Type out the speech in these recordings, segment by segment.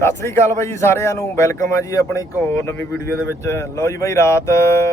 ਸਤਿ ਸ੍ਰੀ ਅਕਾਲ ਬਾਈ ਜੀ ਸਾਰਿਆਂ ਨੂੰ, ਵੈਲਕਮ ਆ ਜੀ ਆਪਣੀ ਇੱਕ ਹੋਰ ਨਵੀਂ ਵੀਡੀਓ ਦੇ ਵਿੱਚ। ਲਓ ਜੀ ਬਾਈ, ਰਾਤ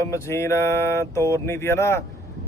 ਮਸ਼ੀਨ ਤੋੜਨੀ ਦੀ ਹੈ ਨਾ,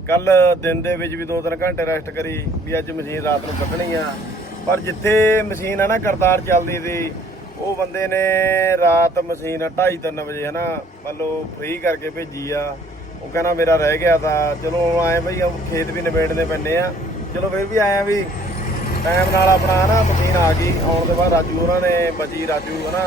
ਕੱਲ ਦਿਨ ਦੇ ਵਿੱਚ ਵੀ 2-3 ਘੰਟੇ ਰੈਸਟ ਕਰੀ ਵੀ ਅੱਜ ਮਸ਼ੀਨ ਰਾਤ ਨੂੰ ਕੱਢਣੀ ਆ। ਪਰ ਜਿੱਥੇ ਮਸ਼ੀਨ ਹੈ ਨਾ ਕਰਤਾਰ ਚੱਲਦੀ ਸੀ, ਉਹ ਬੰਦੇ ਨੇ ਰਾਤ ਮਸ਼ੀਨ 2:30-3 ਵਜੇ ਹੈ ਨਾ ਮੰਨ ਲਓ ਫ੍ਰੀ ਕਰਕੇ ਭੇਜੀ ਆ। ਉਹ ਕਹਿੰਦਾ ਮੇਰਾ ਰਹਿ ਗਿਆ ਤਾਂ, ਚਲੋ ਆਏ ਬਾਈ ਖੇਤ ਵੀ ਨਿਬੇੜਨੇ ਪੈਣੇ ਆ। ਚਲੋ ਫਿਰ ਵੀ ਆਇਆ ਵੀ ਟਾਈਮ ਨਾਲ ਆਪਣਾ ਨਾ ਮਸ਼ੀਨ ਆ ਗਈ। ਆਉਣ ਦੇ ਬਾਅਦ ਰਾਜੂ ਉਹਨਾਂ ਨੇ ਬਜੀ ਰਾਜੂ ਹਨਾ,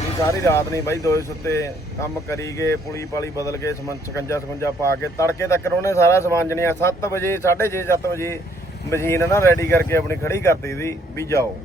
ਵੀ ਸਾਰੀ ਰਾਤ ਨਹੀਂ ਬਾਈ, ਦੋਏ ਸੁੱਤੇ ਕੰਮ ਕਰੀ ਗਏ, ਪੁਲੀ ਪਾਲੀ ਬਦਲ ਕੇ ਸਮਨ ਸਕੰਜਾ ਸਕੰਜਾ ਪਾ ਕੇ ਤੜਕੇ ਤੱਕ ਉਹਨੇ ਸਾਰਾ ਸਮਾਨ ਜਣਿਆ। 7 ਵਜੇ 6:30 7 ਵਜੇ ਮਸ਼ੀਨ ਨਾ ਰੈਡੀ ਕਰਕੇ ਆਪਣੀ ਖੜੀ ਕਰਤੀ ਸੀ ਵੀ ਜਾਓ।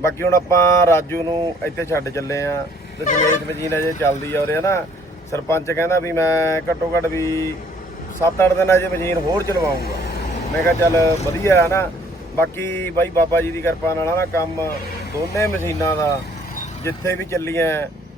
ਬਾਕੀ ਹੁਣ ਆਪਾਂ ਰਾਜੂ ਨੂੰ ਇੱਥੇ ਛੱਡ ਚੱਲੇ ਆ ਤੇ ਸਮੇਤ ਮਸ਼ੀਨ ਅਜੇ ਚੱਲਦੀ ਆ ਉਰੇ ਨਾ ਸਰਪੰਚ ਕਹਿੰਦਾ ਵੀ ਮੈਂ ਘੱਟੋ ਘੱਟ ਵੀ 7-8 ਦਿਨ ਅਜੇ ਮਸ਼ੀਨ ਹੋਰ ਚਲਵਾਉਂਗਾ। ਮੈਂ ਕਿਹਾ ਚੱਲ ਵਧੀਆ ਹੈ ਨਾ ਬਾਕੀ ਬਾਈ ਬਾਬਾ ਜੀ ਦੀ ਕਿਰਪਾ ਨਾਲ ਨਾ ਕੰਮ ਦੋਨੇ ਮਸ਼ੀਨਾਂ ਦਾ ਜਿੱਥੇ ਵੀ ਚੱਲੀਆਂ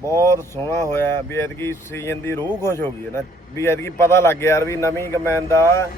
ਬਹੁਤ ਸੋਹਣਾ ਹੋਇਆ ਵੀ ਐਤਕੀ ਸੀਜ਼ਨ ਦੀ ਰੂਹ ਖੁਸ਼ ਹੋ ਗਈ ਹੈ ਨਾ, ਵੀ ਐਤਕੀ ਪਤਾ ਲੱਗ ਗਿਆ ਯਾਰ ਵੀ ਨਵੀਂ ਕਮੈਨ ਦਾ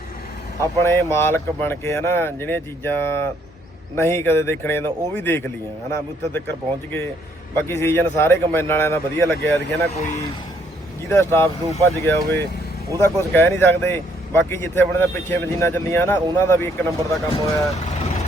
ਆਪਣੇ ਮਾਲਕ ਬਣ ਕੇ ਹਨਾ ਜਿਹੜੀਆਂ ਚੀਜ਼ਾਂ ਨਹੀਂ ਕਦੇ ਦੇਖਣੇ ਤਾਂ ਉਹ ਵੀ ਦੇਖ ਲੀਆਂ ਹਨਾ ਵੀ ਉੱਥੇ ਤੱਕ ਪਹੁੰਚ ਗਏ। ਬਾਕੀ ਸੀਜ਼ਨ ਸਾਰੇ ਕਮੈਨ ਵਾਲਿਆਂ ਦਾ ਵਧੀਆ ਲੱਗਿਆ ਐਤਕੀ ਨਾ, ਕੋਈ ਜਿਹਦਾ ਸਟਾਫ ਸਟੂਫ ਭੱਜ ਗਿਆ ਹੋਵੇ, ਉਹਦਾ ਕੁਝ ਕਹਿ ਨਹੀਂ ਸਕਦੇ। ਬਾਕੀ ਜਿੱਥੇ ਆਪਣੇ ਦਾ ਪਿੱਛੇ ਮਸ਼ੀਨਾਂ ਚੱਲੀਆਂ ਨਾ, ਉਹਨਾਂ ਦਾ ਵੀ ਇੱਕ ਨੰਬਰ ਦਾ ਕੰਮ ਹੋਇਆ।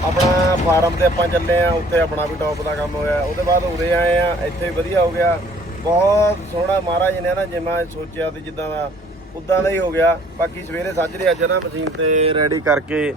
ਆਪਣਾ ਫਾਰਮ ਤੇ ਆਪਾਂ ਚੱਲੇ ਆ, ਉੱਥੇ ਆਪਣਾ ਵੀ ਟੌਪ ਦਾ ਕੰਮ ਹੋਇਆ। ਉਹਦੇ ਬਾਅਦ ਉਰੇ ਆਏ ਆ, ਇੱਥੇ ਵੀ ਵਧੀਆ ਹੋ ਗਿਆ। ਬਹੁਤ ਸੋਹਣਾ ਮਹਾਰਾਜ ਨੇ ਨਾ ਜਿਵੇਂ ਸੋਚਿਆ ਤੇ ਜਿੱਦਾਂ ਦਾ, ਉਦਾਂ ਦਾ ਹੀ ਹੋ ਗਿਆ। ਬਾਕੀ ਸਵੇਰੇ ਸਾਜਰੇ ਅੱਜ ਨਾ ਮਸ਼ੀਨ ਤੇ ਰੈਡੀ ਕਰਕੇ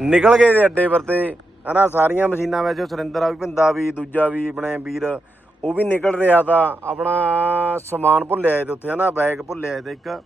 ਨਿਕਲ ਗਏ ਦੇ ਅੱਡੇ ਵਰਤੇ ਤੇ। ਹਨਾ, ਸਾਰੀਆਂ ਮਸ਼ੀਨਾਂ ਵਿੱਚ ਉਹ ਸੁਰਿੰਦਰ ਆ ਵੀ, ਭਿੰਦਾ ਵੀ, ਦੂਜਾ ਵੀ, ਆਪਣੇ ਵੀਰ, ਉਹ ਵੀ ਨਿਕਲ ਰਿਹਾ ਤਾਂ ਆਪਣਾ ਸਮਾਨ ਭੁੱਲਿਆ ਆਏ ਤੇ ਉੱਥੇ, ਹਨਾ ਬੈਗ ਭੁੱਲਿਆ ਆਏ ਤੇ ਇੱਕ।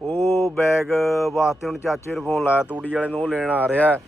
ਉਹ ਬੈਗ ਵਾਸਤੇ ਹੁਣ ਚਾਚੇ ਨੂੰ ਫੋਨ ਲਾਇਆ, ਤੂੜੀ ਵਾਲੇ ਨੂੰ, ਉਹ ਲੈਣ ਆ ਰਿਹਾ।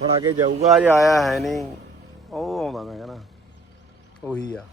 ਫੜਾ ਕੇ ਜਾਊਗਾ ਜੇ ਆਇਆ ਹੈ ਨਹੀਂ। ਉਹ ਆਉਂਦਾ ਮੈਂ ਕਹਿੰਦਾ, ਉਹੀ ਆ।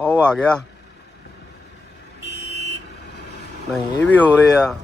ਉਹ ਆ ਗਿਆ। ਨਹੀਂ, ਇਹ ਵੀ ਹੋ ਰਿਹਾ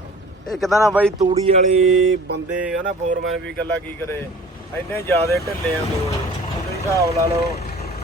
ਇੱਕ ਤਾਂ ਨਾ ਬਾਈ, ਤੂੜੀ ਵਾਲੇ ਬੰਦੇ ਹਨਾ ਫੋਰਮੈਨ ਵੀ ਗੱਲਾਂ ਕੀ ਕਰੇ। ਇੰਨੇ ਜ਼ਿਆਦਾ ਢਿੱਲੇ ਆ ਦੋ ਉਹਦੇ ਹਿਸਾਬ ਲਾ ਲਓ,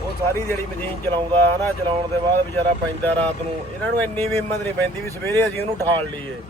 ਉਹ ਸਾਰੀ ਜਿਹੜੀ ਮਸ਼ੀਨ ਚਲਾਉਂਦਾ ਹਨਾ, ਚਲਾਉਣ ਦੇ ਬਾਅਦ ਵਿਚਾਰਾ ਪੈਂਦਾ ਰਾਤ ਨੂੰ। ਇਹਨਾਂ ਨੂੰ ਇੰਨੀ ਵੀ ਹਿੰਮਤ ਨਹੀਂ ਪੈਂਦੀ ਵੀ ਸਵੇਰੇ ਅਸੀਂ ਉਹਨੂੰ ਠਾਲ ਲਈਏ।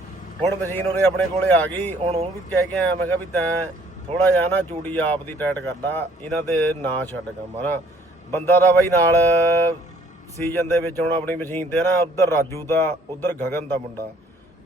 ਹੁਣ ਮਸ਼ੀਨ ਉਹਨੇ ਆਪਣੇ ਕੋਲੇ ਆ ਗਈ, ਹੁਣ ਉਹਨੂੰ ਵੀ ਕਹਿ ਕੇ ਆਇਆ, ਮੈਂ ਕਿਹਾ ਵੀ ਤੈਂ ਥੋੜਾ ਜਿਹਾ ਨਾ ਚੂੜੀ ਆਪ ਦੀ ਟਾਈਟ ਕਰਦਾ, ਇਹਨਾਂ ਤੇ ਨਾ ਛੱਡ ਕੰਮ, ਹਨਾ। ਬੰਦਾ ਦਾ ਬਾਈ ਨਾਲ ਸੀਜ਼ਨ ਦੇ ਵਿੱਚ ਹੁਣ ਆਪਣੀ ਮਸ਼ੀਨ ਤੇ ਨਾ ਉਧਰ ਰਾਜੂ ਦਾ, ਉਧਰ ਗਗਨ ਦਾ ਮੁੰਡਾ।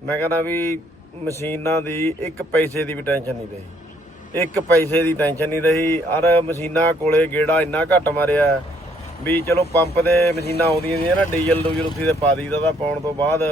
ਮੈਂ ਕਹਿੰਦਾ ਵੀ ਮਸ਼ੀਨਾਂ ਦੀ ਇੱਕ ਪੈਸੇ ਦੀ ਵੀ ਟੈਨਸ਼ਨ ਨਹੀਂ ਰਹੀ। ਇੱਕ ਪੈਸੇ ਦੀ ਟੈਨਸ਼ਨ ਨਹੀਂ ਰਹੀ ਔਰ ਮਸ਼ੀਨਾਂ ਕੋਲੇ ਗੇੜਾ ਇੰਨਾ ਘੱਟ ਮਾਰਿਆ ਵੀ ਚਲੋ ਪੰਪ ਦੇ ਮਸ਼ੀਨਾਂ ਆਉਂਦੀਆਂ ਨੇ ਨਾ ਡੀਜ਼ਲ ਡੂਜ਼ਲ ਉੱਥੇ ਤੇ ਪਾ ਦਈਦਾ ਤਾਂ, ਪਾਉਣ ਤੋਂ ਬਾਅਦ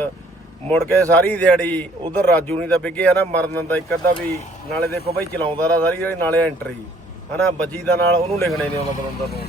ਮੁੜ ਕੇ ਸਾਰੀ ਦਿਹਾੜੀ ਉਧਰ ਰਾਜੂ ਨਹੀਂ ਤਾਂ ਵਿਗਿਆ ਨਾ ਮਰਨ ਦਾ ਇੱਕ ਅੱਧਾ ਵੀ, ਨਾਲੇ ਦੇਖੋ ਬਈ ਚਲਾਉਂਦਾ ਰਾ ਸਾਰੀ ਜਿਹੜੀ ਨਾਲੇ ਐਂਟਰੀ ਹਨਾ, ਬੱਜੀ ਦਾ ਨਾਲ ਉਹਨੂੰ ਲਿਖਣੇ ਨਹੀਂ ਆਉਂਦਾ ਬਰੰਦਰ ਨੂੰ।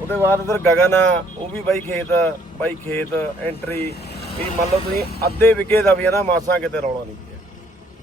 ਉਹਦੇ ਬਾਅਦ ਇਧਰ ਗਗਨ ਆ ਉਹ ਵੀ ਬਾਈ ਖੇਤ ਬਾਈ ਖੇਤ ਐਂਟਰੀ ਵੀ ਮੰਨ ਲਓ ਤੁਸੀਂ ਅੱਧੇ ਵਿਗੇ ਦਾ ਵੀ ਹੈ ਨਾ ਮਾਸਾਂ ਕਿਤੇ ਰੌਲਾ ਨਹੀਂ ਪਿਆ।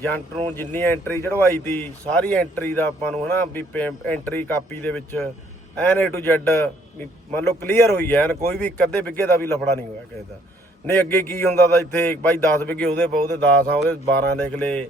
ਜੰਟ ਨੂੰ ਜਿੰਨੀ ਐਂਟਰੀ ਚੜਵਾਈ ਤੀ ਸਾਰੀ ਐਂਟਰੀ ਦਾ ਆਪਾਂ ਨੂੰ, ਹਨਾ, ਵੀ ਐਂਟਰੀ ਕਾਪੀ ਦੇ ਵਿੱਚ, ਐਨ ਏ ਟੂ ਜ਼ੈਡ ਵੀ ਮੰਨ ਲਓ ਕਲੀਅਰ ਹੋਈ ਐ ਐਨ, ਕੋਈ ਵੀ ਇੱਕ ਅੱਧੇ ਵਿਗੇ ਦਾ ਵੀ ਲਫੜਾ ਨਹੀਂ ਹੋਇਆ ਕਿਸੇ ਦਾ। ਨਹੀਂ, ਅੱਗੇ ਕੀ ਹੁੰਦਾ ਤਾਂ ਇੱਥੇ ਬਾਈ 10 ਵਿਗੇ ਉਹਦੇ ਪਾ ਉਹਦੇ 10 ਆ, ਉਹਦੇ 12 ਲਿਖ ਲਏ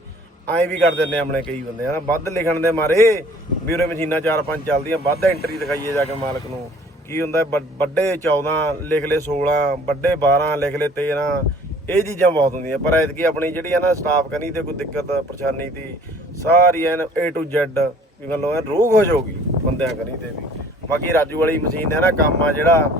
ਐਂ ਵੀ ਕਰ ਦਿੰਦੇ ਆ ਆਪਣੇ ਕਈ ਬੰਦੇ, ਹਨਾ? ਵੱਧ ਲਿਖਣ ਦੇ ਮਾਰੇ, ਵੀ ਉਰੇ ਮਸ਼ੀਨਾਂ 4-5 ਚੱਲਦੀਆਂ, ਵੱਧ ਐਂਟਰੀ ਦਿਖਾਈਏ ਜਾ ਕੇ ਮਾਲਕ ਨੂੰ। ਕੀ ਹੁੰਦਾ, ਵੱ- ਵੱਡੇ 14 ਲਿਖ ਲਏ 16 ਵੱਡੇ 12 ਲਿਖ ਲਏ 13 ਇਹ ਚੀਜ਼ਾਂ ਬਹੁਤ ਹੁੰਦੀਆਂ। ਪਰ ਐਤਕੀ ਆਪਣੀ ਜਿਹੜੀ ਹੈ ਨਾ ਸਟਾਫ ਕਨੀ ਤੇ ਕੋਈ ਦਿੱਕਤ, ਪਰੇਸ਼ਾਨੀ ਦੀ, ਸਾਰੀ ਐਨ A to Z ਵੀ ਮੰਨ ਲਓ ਐਨ ਰੋਗ ਹੋ ਜਾਊਗੀ ਬੰਦਿਆਂ ਕਨੀ ਤੇ ਵੀ। ਬਾਕੀ ਰਾਜੂ ਵਾਲੀ ਮਸ਼ੀਨ ਹੈ ਨਾ, ਕੰਮ ਆ ਜਿਹੜਾ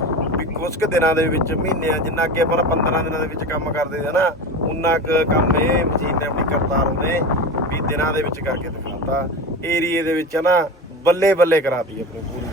ਕੁਝ ਕੁ ਦਿਨਾਂ ਦੇ ਵਿੱਚ, ਮਹੀਨਿਆਂ, ਜਿੰਨਾ ਕਿ ਆਪਾਂ 15 ਦਿਨਾਂ ਦੇ ਵਿੱਚ ਕੰਮ ਕਰਦੇ ਸੀ ਨਾ, ਉਨਾ ਕੁ ਕੰਮ ਇਹ ਮਸ਼ੀਨ ਨੇ ਆਪਣੀ ਕਰਤਾਰ ਨੇ ਵੀ ਦਿਨਾਂ ਦੇ ਵਿੱਚ ਕਰਕੇ ਦਿਖਾਤਾ। ਏਰੀਏ ਦੇ ਵਿੱਚ ਨਾ ਬੱਲੇ ਬੱਲੇ ਕਰਾਤੀ ਆਪਣੀ ਪੂਰੀ।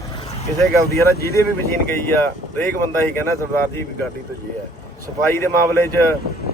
ਕਿਸੇ ਗੱਲ ਦੀ ਹੈ ਨਾ ਜਿਹਦੇ ਵੀ ਮਸ਼ੀਨ ਗਈ ਆ, ਹਰੇਕ ਬੰਦਾ ਹੀ ਕਹਿੰਦਾ, ਸਰਦਾਰ ਜੀ, ਵੀ ਗਾਡੀ ਤੋਂ ਜੇ ਹੈ ਸਫ਼ਾਈ ਦੇ ਮਾਮਲੇ 'ਚ,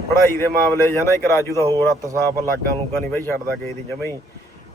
ਪੜ੍ਹਾਈ ਦੇ ਮਾਮਲੇ 'ਚ ਹੈ ਨਾ ਇੱਕ ਰਾਜੂ ਦਾ ਹੋਰ ਹੱਥ ਸਾਫ਼, ਲਾਗਾਂ ਲੂਕਾਂ ਨਹੀਂ ਬਈ ਛੱਡਦਾ ਕਿਸੇ ਦੀ ਜਮਾਂ ਹੀ।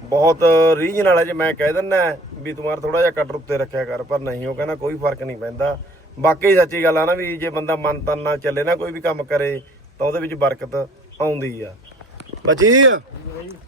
ਬਹੁਤ ਰੀਜਨ ਵਾਲਾ ਜੇ ਮੈਂ ਕਹਿ ਦਿੰਦਾ, ਵੀ ਤੁਮਾਰ ਥੋੜਾ ਜਿਹਾ ਕਟਰ ਉੱਤੇ ਰੱਖਿਆ ਕਰ, ਪਰ ਨਹੀਂ, ਉਹ ਕਹਿੰਦਾ ਕੋਈ ਫ਼ਰਕ ਨਹੀਂ ਪੈਂਦਾ। ਬਾਕੀ ਸੱਚੀ ਗੱਲ ਆ ਨਾ ਵੀ ਜੇ ਬੰਦਾ ਮਨ ਤਨ ਨਾਲ ਚੱਲੇ ਨਾ ਕੋਈ ਵੀ ਕੰਮ ਕਰੇ ਤਾਂ ਉਹਦੇ ਵਿੱਚ ਬਰਕਤ ਆਉਂਦੀ ਆ। ਬੱਚੀ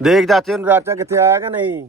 ਦੇਖ ਚਾਚੇ ਨੂੰ ਚਾਚਾ ਕਿੱਥੇ ਆਇਆ ਕਿ ਨਹੀਂ?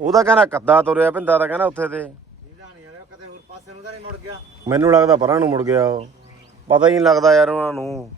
ਉਹਦਾ ਕਹਿੰਦਾ ਕੱਦਾ ਤੁਰਿਆ ਪਿੰਦਾ ਤਾਂ ਕਹਿੰਦਾ ਉੱਥੇ ਤੇ। ਕਦੇ ਹੋਰ ਪਾਸੇ ਨੂੰ ਤਾਂ ਨਹੀਂ ਮੁੜ ਗਿਆ ਮੈਨੂੰ ਲੱਗਦਾ ਪਰਾਂ ਨੂੰ ਮੁੜ ਗਿਆ ਉਹ। ਪਤਾ ਹੀ ਨਹੀਂ ਲੱਗਦਾ ਯਾਰ ਉਹਨਾਂ ਨੂੰ।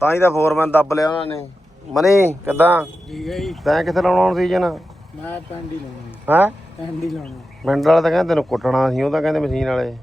ਤਾਂ ਹੀ ਤਾਂ ਫੋਰਮੈਨ ਦੱਬ ਲਿਆ ਉਹਨਾਂ ਨੇ। ਮਨੀ ਕਿੱਦਾਂ? ਠੀਕ ਹੈ ਜੀ। ਤੈਂ ਕਿੱਥੇ ਲਾਉਣਾ ਹੁਣ ਸੀਜ਼ਨ? ਮੈਂ ਪਿੰਡ ਹੀ ਲਾਉਣਾ। ਹੈ? ਪਿੰਡ ਹੀ ਲਾਉਣਾ। ਪਿੰਡ ਵਾਲੇ ਤਾਂ ਕਹਿੰਦੇ ਤੈਨੂੰ ਕੁੱਟਣਾ ਸੀ ਉਹ ਤਾਂ ਕਹਿੰਦੇ ਮਸ਼ੀਨ ਵਾਲੇ।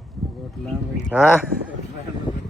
ਹੈ।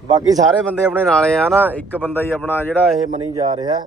ਬਾਕੀ ਸਾਰੇ ਬੰਦੇ ਆਪਣੇ ਨਾਲੇ ਆ ਨਾ ਇੱਕ ਬੰਦਾ ਹੀ ਆਪਣਾ ਜਿਹੜਾ ਇਹ ਮਨੀ ਜਾ ਰਿਹਾ।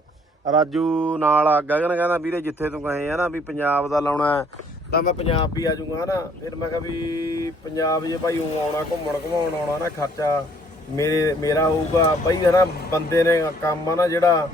ਰਾਜੂ ਨਾਲ ਆ ਗਗਨ ਕਹਿੰਦਾ ਵੀਰੇ ਜਿੱਥੇ ਤੂੰ ਕਹੇ ਆ ਨਾ ਵੀ ਪੰਜਾਬ ਦਾ ਲਾਉਣਾ ਤਾਂ ਮੈਂ ਪੰਜਾਬ ਵੀ ਆ ਜਾਊਂਗਾ ਹਨਾ। ਫਿਰ ਮੈਂ ਕਿਹਾ ਵੀ ਪੰਜਾਬ ਜੇ ਭਾਈ ਉਹ ਆਉਣਾ ਘੁੰਮਣ ਘੁਮਾਉਣ ਆਉਣਾ ਨਾ ਖਰਚਾ ਮੇਰੇ ਮੇਰਾ ਹੋਊਗਾ। ਬਈ ਹਨਾ ਬੰਦੇ ਨੇ ਕੰਮ ਆ ਨਾ ਜਿਹੜਾ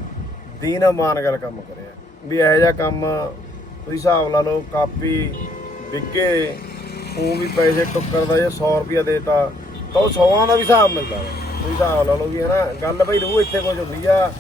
ਦੀਨ ਇਮਾਨ ਗੱਲ ਕੰਮ ਕਰਿਆ। ਵੀ ਇਹੋ ਜਿਹਾ ਕੰਮ ਤੁਸੀਂ ਹਿਸਾਬ ਲਾ ਲਓ ਕਾਪੀ ਵਿੱਗੇ ਉਹ ਵੀ ਪੈਸੇ ਟੁੱਕਰ ਦਾ ਜੇ 100 ਰੁਪਿਆ ਦੇਤਾ ਤਾਂ। ਉਹ 100ਾਂ ਦਾ ਵੀ ਹਿਸਾਬ ਮਿਲਦਾ ਵਾ। ਹਿਸਾਬ ਲਾ ਲਓ ਵੀ ਹਨਾ, ਗੱਲ ਬਈ ਰੂਹ ਇੱਥੇ ਕੁਝ ਹੁੰਦੀ ਆ,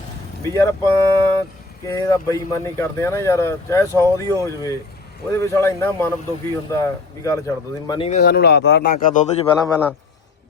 ਵੀ ਯਾਰ ਆਪਾਂ ਕਿਸੇ ਦਾ ਬੇਈਮਾਨੀ ਕਰਦੇ ਆ ਨਾ ਯਾਰ, ਚਾਹੇ 100 ਦੀ ਹੋ ਜਵੇ, ਉਹਦੇ ਵਿੱਚ ਸਾਲਾ ਇੰਨਾ ਮਨ ਦੁਖੀ ਹੁੰਦਾ ਵੀ ਗੱਲ ਛੱਡ ਦੋ। ਤੁਸੀਂ ਮਨੀ ਨੇ ਸਾਨੂੰ ਲਾਤਾ ਟਾਂਕਾ ਦੁੱਧ 'ਚ ਪਹਿਲਾਂ ਪਹਿਲਾਂ।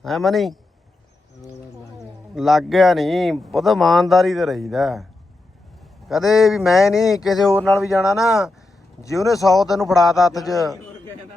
ਹੈ ਮਨੀ? ਲੱਗ ਗਿਆ ਲੱਗ ਨਹੀਂ, ਉਹ ਤਾਂ ਇਮਾਨਦਾਰੀ ਤੇ ਰਹੀਦਾ। ਕਦੇ ਵੀ ਮੈਂ ਨਹੀਂ ਕਿਸੇ ਹੋਰ ਨਾਲ ਵੀ ਜਾਣਾ ਨਾ, ਜੇ ਉਹਨੇ 100 ਤੈਨੂੰ ਫੜਾਤਾ ਹੱਥ 'ਚ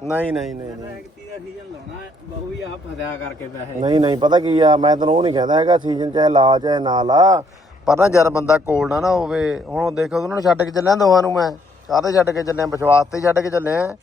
ਨਹੀਂ ਨਹੀਂ ਨਹੀਂ ਨਹੀਂ। ਐਕਟੀ ਦਾ ਸੀਜ਼ਨ ਲਾਉਣਾ ਬਹੁ ਵੀ ਆ ਫਸਿਆ ਕਰਕੇ ਪੈਸੇ। ਨਹੀਂ ਨਹੀਂ ਪਤਾ ਕੀ ਆ ਮੈਂ ਤੈਨੂੰ ਉਹ ਨਹੀਂ ਕਹਿੰਦਾ ਹੈਗਾ ਸੀਜ਼ਨ ਚਾਹੇ ਲਾ ਚਾਹੇ ਨਾ ਲਾ। ਪਰ ਨਾ ਜਦ ਬੰਦਾ ਕੋਲ ਨਾ ਨਾ ਹੋਵੇ ਹੁਣ ਦੇਖੋ ਉਹਨਾਂ ਨੂੰ ਛੱਡ ਕੇ ਚੱਲਿਆ ਦੋਹਾਂ ਨੂੰ ਮੈਂ। ਕਾਹਤੇ ਛੱਡ ਕੇ ਚੱਲਿਆ? ਵਿਸ਼ਵਾਸ ਤੇ ਹੀ ਛੱਡ ਕੇ ਚੱਲਿਆ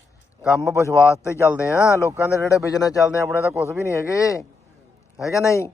ਕੰਮ ਵਿਸ਼ਵਾਸ ਤੇ ਹੀ ਚੱਲਦੇ ਆ। ਲੋਕਾਂ ਦੇ ਜਿਹੜੇ ਬਿਜ਼ਨਸ ਚੱਲਦੇ ਆ ਆਪਣੇ ਤਾਂ ਕੁਝ ਵੀ ਨਹੀਂ ਹੈਗੇ। ਹੈਗਾ ਨਹੀਂ?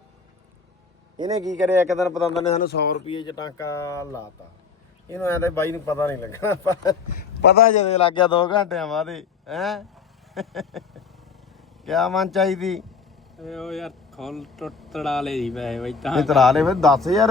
ਇਹਨੇ ਕੀ ਕਰਿਆ? ਇੱਕ ਦਿਨ ਪਤੰਦਰ ਨੇ ਸਾਨੂੰ 100 ਰੁਪਏ ਚ ਟਾਂਕਾ ਲਾਤਾ। ਇਹਨੂੰ ਐਂ ਤਾਂ ਬਾਈ ਨੂੰ ਪਤਾ ਨਹੀਂ ਲੱਗਾ। ਪਤਾ ਜਦੇ ਲੱਗ ਗਿਆ 2 ਘੰਟਿਆਂ ਬਾਅਦ ਹੈ। ਕਿਆ ਮਨ ਚਾਹੀਦੀ? ਉਹ ਯਾਰ ਖੋਲ ਟੁੱਟ ਤੜਾ ਲੈ ਜੀ ਪੈਸੇ ਬਈ ਤਾਂ। ਇਹ ਤਰਾ ਲੈ ਫਿਰ ਦੱਸ ਯਾਰ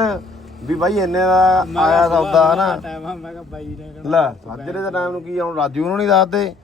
ਵੀ ਬਾਈ ਇੰਨੇ ਦਾ ਆਇਆ ਸੌਦਾ ਹਨਾ? ਟਾਈਮ ਆ ਮੈਂ ਕਿਹਾ ਬਾਈ ਨੇ ਕਹਿਣਾ ਲੈ ਸਾਜਰੇ ਦੇ ਟਾਈਮ ਨੂੰ ਕੀ ਆ, ਹੁਣ ਰਾਜੂ ਨੂੰ ਨਹੀਂ ਦੱਸਦੇ?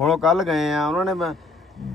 ਹੁਣ ਉਹ ਕੱਲ ਗਏ ਆ ਉਹਨਾਂ ਨੇ ਮੈਂ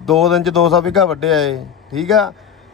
ਦੋ ਦਿਨ ਚ 200 ਵਿਗਾ ਵੱਡੇ ਆਏ ਠੀਕ ਆ?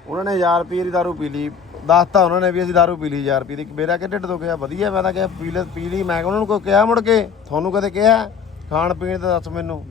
ਉਹਨਾਂ ਨੇ 1000 ਰੁਪਏ ਦੀ ਦਾਰੂ ਪੀ ਲਈ। ਦੱਸਤਾ ਉਹਨਾਂ ਨੇ ਵੀ ਅਸੀਂ ਦਾਰੂ ਪੀ ਲਈ 1000 ਰੁਪਏ ਦੀ। ਮੇਰਾ ਕਿ ਢਿੱਡ ਤੋਂ ਕਿਹਾ ਵਧੀਆ ਮੈਂ ਤਾਂ ਕਿਹਾ ਪੀ ਲੈ ਪੀ ਲਈ। ਮੈਂ ਕਿਹਾ ਉਹਨਾਂ ਨੂੰ ਕੋਈ ਕਿਹਾ ਮੁੜ ਕੇ? ਤੁਹਾਨੂੰ ਕਦੇ ਕਿਹਾ? ਖਾਣ ਪੀਣ ਤੇ ਦੱਸ ਮੈਨੂੰ।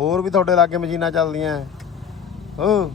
ਹੋਰ ਵੀ ਤੁਹਾਡੇ ਲਾਗੇ ਮਸ਼ੀਨਾਂ ਚੱਲਦੀਆਂ। ਹੋ।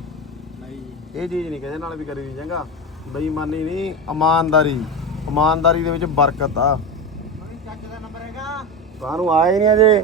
ਨਹੀਂ ਇਹ ਚੀਜ਼ ਨਹੀਂ ਕਹਿੰਦੇ ਨਾਲ ਵੀ ਕਰੀ ਦੀ ਚੰਗਾ। ਬੇਈਮਾਨੀ ਨਹੀਂ ਇਮਾਨਦਾਰੀ। ਇਮਾਨਦਾਰੀ ਦੇ ਵਿੱਚ ਬਰਕਤ ਆ। ਚੱਕ ਦਾ ਨੰਬਰ ਹੈਗਾ। ਤੁਹਾਨੂੰ ਆਏ ਨਹੀਂ ਅਜੇ।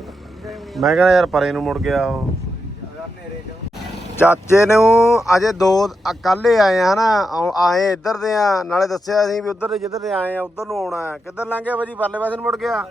ਮੈਂ ਕਹਿੰਦਾ ਯਾਰ ਪਰੇ ਨੂੰ ਮੁੜ ਗਿਆ ਉਹ। ਚਾਚੇ ਨੂੰ ਅਜੇ ਦੋ ਕੱਲੇ ਆਏ ਆ ਹਨਾ। ਆਉ- ਆਏ ਇੱਧਰ ਦੇ ਆ। ਨਾਲੇ ਦੱਸਿਆ ਸੀ ਵੀ ਉਧਰ ਦੇ ਜਿੱਧਰ ਦੇ ਆਏ ਆ ਉਧਰ ਨੂੰ ਆਉਣਾ ਕਿੱਧਰ ਲੰਘ ਭਾਜੀ ਪਰਲੇ ਪਾਸੇ ਨੂੰ ਮੁੜ ਗਿਆ।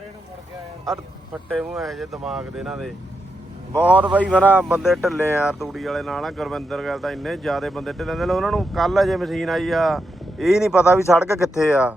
ਅਰ ਫੱਟੇ ਮੂੰਹ ਐ ਜੇ ਦਿਮਾਗ ਦੇ ਇਹਨਾਂ ਦੇ। ਬਹੁਤ ਬਾਈ ਬਣਾ ਬੰਦੇ ਢਿੱਲੇ ਆ ਯਾਰ ਤੂੜੀ ਵਾਲੇ ਨਾਲ ਨਾ ਗੁਰਵਿੰਦਰ ਗੱਲ ਤਾਂ ਇੰਨੇ ਜ਼ਿਆਦੇ ਬੰਦੇ ਢਿੱਲੇ ਨੇ ਉਹਨਾਂ ਨੂੰ ਕੱਲ ਅਜੇ ਮਸ਼ੀਨ ਆਈ ਆ, ਇਹ ਨਹੀਂ ਪਤਾ ਵੀ ਸੜਕ ਕਿੱਥੇ ਆ।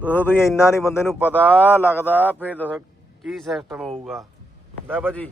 ਦੱਸੋ ਤੁਸੀਂ, ਇੰਨਾ ਨਹੀਂ ਬੰਦੇ ਨੂੰ ਪਤਾ ਲੱਗਦਾ, ਫਿਰ ਦੱਸੋ ਕੀ ਸਿਸਟਮ ਹੋਊਗਾ। ਲੈ ਭਾਜੀ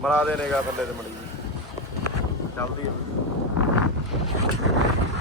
ਮਰਾ ਦੇ ਨੇਗਾ ਥੱਲੇ ਤੇ ਮੜੀ ਚੱਲਦੀ ਆ।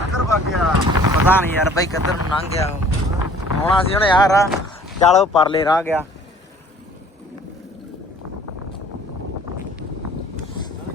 ਅੰਦਰ ਵਗ ਗਿਆ? ਪਤਾ ਨਹੀਂ ਯਾਰ ਬਾਈ, ਕਿੱਧਰ ਨੂੰ ਲੰਘ ਗਿਆ। ਆਉਣਾ ਸੀ ਉਹਨੇ ਯਾਰ ਆ ਚੱਲ ਉਹ ਪਰਲੇ ਰਾਹ ਗਿਆ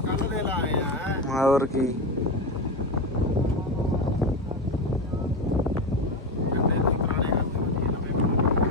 ਕੱਲ ਦੇ ਲਾਏ ਆ ਹੋਰ ਕੀ।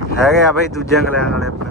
ਹੈਗੇ ਆ ਬਈ ਦੂਜੇ ਇੰਗਲੈਂਡ ਵਾਲੇ ਆਪਣੇ।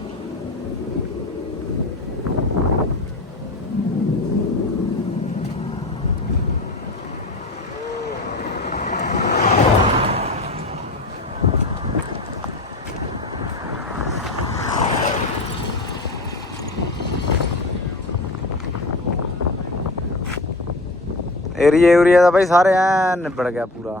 ਏਰੀਆ ਏਰੀਆ ਦਾ ਬਾਈ ਸਾਰੇ ਐ ਨਿਬੜ ਗਿਆ ਪੂਰਾ।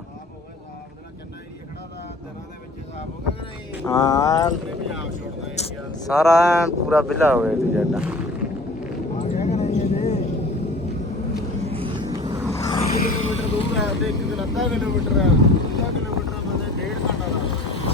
ਸਾਫ਼ ਹਾਂ। ਸਾਰਾ ਐਨ ਪੂਰਾ ਵਿਲਾ ਹੋ ਗਿਆ ਜੱਟਾ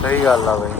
ਸਹੀ ਗੱਲ ਆ ਬਾਈ।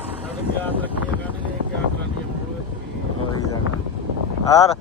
ਯਾਰ,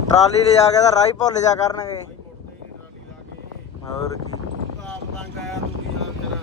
ਟਰਾਲੀ ਲੈ ਜਾ ਕੇ ਤਾਂ ਰਾਈ ਭੁੱਲ ਜਾ ਕਰਨਗੇ ਮੁੜਦੇ ਹੀ ਟਰਾਲੀ ਲਾ ਕੇ ਹੋਰ ਕੀ। ਆਪ ਤੰਗ ਆਇਆ ਤੂੰ ਆ ਜਰਾ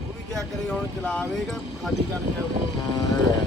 ਉਹ ਵੀ ਕਿਆ ਕਰੇ ਹੁਣ ਚਲਾਵੇਗਾ ਖਾਲੀ ਕਰ ਜਾਵੇ ਹਾਂ, ਇਹ ਹੈ।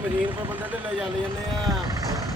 ਮਸ਼ੀਨ ਪਰ ਬੰਦੇ ਢਿੱਲੇ ਜਾਂਦੇ ਜਾਂਦੇ ਆ।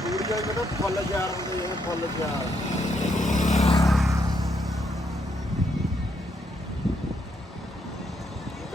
ਪੂਰੀ ਵਾਲੀ ਤਾਂ ਫੁੱਲ ਚਾਰ ਹੁੰਦੇ ਆ ਫੁੱਲ ਚਾਰ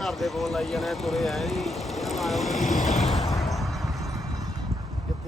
ਘਰ ਦੇ ਫੋਨ ਲਾਈ ਜਾਣੇ ਤੁਰੇ ਆਏ ਜੀ ਇਹਨਾਂ ਨਾਲ ਆਓ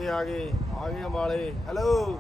ਕਿੱਥੇ ਆ ਗਏ? ਆ ਗਏ ਅੰਬਾਲੇ। ਹੈਲੋ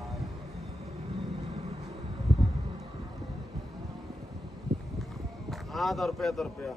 ਹਾਂ ਤੁਰ ਪਿਆ ਤੁਰ ਪਿਆ।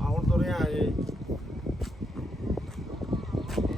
ਆ ਹੁਣ ਤੁਰਿਆ ਜੇ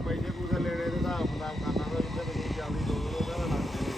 ਪੈਸੇ ਪੂਸੇ ਲੈਣੇ ਤੇ ਹਿਸਾਬ ਕਿਤਾਬ ਕਰਨਾ ਤਾਂ ਜਿੱਥੇ ਮੈਨੂੰ ਜਲਦੀ ਦੋ ਦੋ ਕਹਿੰਦਾ ਲੱਗਦੇ ਨੇ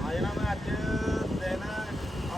ਆ ਜਣਾ ਮੈਂ ਅੱਜ ਦਿਨ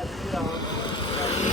ਅੱਜ ਦੀ ਰਾਤ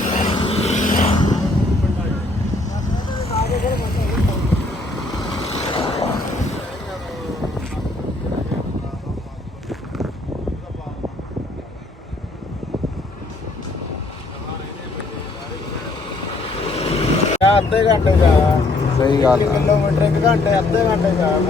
ਅੱਧੇ ਘੰਟੇ ਜਾ। ਸਹੀ ਗੱਲ ਆ। ਕਿਲੋਮੀਟਰ ਇੱਕ ਘੰਟੇ ਅੱਧੇ ਘੰਟੇ ਪੌਣੇ।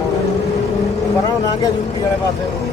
ਪਰਾਂ ਨੂੰ ਲੰਘ ਗਿਆ ਯੂਪੀ ਵਾਲੇ ਪਾਸੇ। ਨੂੰ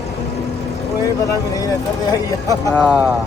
ਉਹ ਇਹ ਪਤਾ ਵੀ ਨਹੀਂ ਇੱਧਰ ਤੇ ਆਈ ਆ। ਹਾਂ।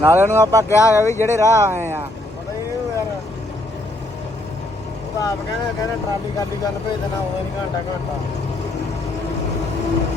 ਨਾਲੇ ਉਹਨੂੰ ਆਪਾਂ ਕਿਹਾ ਗਿਆ ਵੀ ਜਿਹੜੇ ਰਾਹ ਆਏ ਆ। ਪਤਾ ਹੀ ਨਹੀਂ ਯਾਰ। ਉਹ ਤਾਂ ਆਪ ਕਹਿੰਦਾ ਕਹਿੰਦਾ ਟਰਾਲੀ ਖਾਲੀ ਕਰਨ ਭੇਜ ਦੇਣਾ ਉਹ ਨਹੀਂ ਘੰਟਾ ਘੰਟਾ।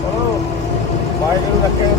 ਚਲੋ ਵਾਹਿਗੁਰੂ ਰੱਖੇ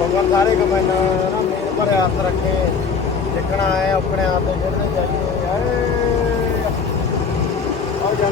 ਭਗਵਾਨ ਸਾਰੇ ਕਮਾਈਆਂ ਨਾ ਮੇਰ ਭਰੇ ਹੱਥ ਰੱਖੇ। ਜਿੱਕਣਾ ਆਏ ਆਪਣੇ ਆਪ ਤੇ ਜਿਹੜੇ ਜਾਈਏ ਆਏ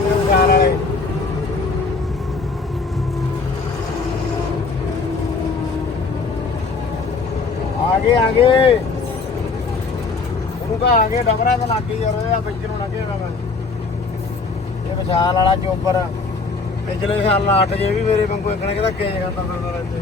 ਵਾਲੇ ਆਗੇ ਆਗੇ। ਉਹਨੂੰ ਕਹ ਆਗੇ ਡਬਰਾ ਤਾਂ ਲੱਗ ਗਈ ਯਾਰ ਇਹ ਵਿੱਚ ਨੂੰ ਲੱਗੇ ਨਾ ਇਹ ਵਿਸ਼ਾਲ ਵਾਲਾ ਚੋਪਰ ਪਿਛਲੇ ਸਾਲ ਲਾਟ ਜੇ ਵੀ ਮੇਰੇ ਵਾਂਗੂ ਇਕਣੇ ਕਿਹਦਾ ਕੇ ਕਰਦਾ ਰਹਿੰਦੇ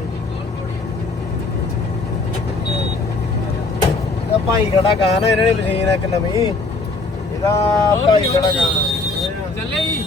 ਇਹਦਾ ਭਾਈ ਖੜਾ ਗਾਣਾ ਇਹਨਾਂ ਨੇ ਮਸ਼ੀਨ ਇੱਕ ਨਵੀਂ। ਇਹਦਾ ਭਾਈ ਖੜਾ ਗਾਣਾ ਚੱਲੇ ਜੀ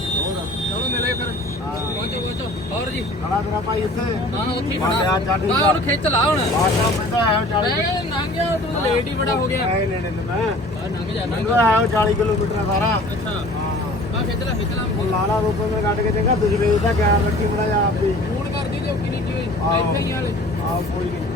ਚਲੋ ਮਿਲੇ ਫਿਰ ਪਹੁੰਚੋ ਪਹੁੰਚੋ ਹੋਰ ਜੀ। ਖੜਾ ਤੇਰਾ ਭਾਈ ਇੱਥੇ। ਹਾਂ ਉੱਥੇ ਹੀ ਆ ਜਾ, ਚੱਲ ਠੀਕ ਬਣਾ ਆ। ਹਾਂ ਉਹਨੂੰ ਖਿੱਚ ਲਾ ਹੁਣ। ਆਟਾ ਪੈਂਦਾ ਹੈ 40 ਮੈਂ ਕਿਹਾ ਲੰਘ ਗਿਆ ਤੂੰ ਲੇਟ ਹੀ ਬੜਾ ਹੋ ਗਿਆ। ਐ ਲੈਣੇ ਨੇ ਮੈਂ ਆ ਲੰਘ ਜਾ ਲੰਘ ਮੈਨੂੰ ਹੈ 40 ਕਿਲੋਮੀਟਰ ਆ ਸਾਰਾ। ਅੱਛਾ। ਹਾਂ। ਆ ਖਿੱਚ ਲਾ ਖਿੱਚ ਲਾ। ਉਹ ਲਾਲਾ ਰੂਪੇ ਮੈਂ ਕੱਢ ਕੇ ਚੰਗਾ ਦਜਵੇਜ ਦਾ ਗਿਆਨ ਰੱਖੀ ਬੜਾ ਜਾ ਆਪ ਦੀ ਫੋਨ ਕਰਦੀ ਤੇ ਔਕੀ ਨਹੀਂ ਜੀ ਆਹੋ। ਇੱਥੇ ਹੀ ਹਾਲੇ। ਆਹ ਕੋਈ ਨਹੀਂ।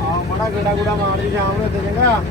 ਆਹ ਮੜਾ ਗੇੜਾ ਗੁੜਾ ਮਾਰਦੀ ਸ਼ਾਮ ਨੂੰ ਇੱਥੇ ਚੰਗਾ।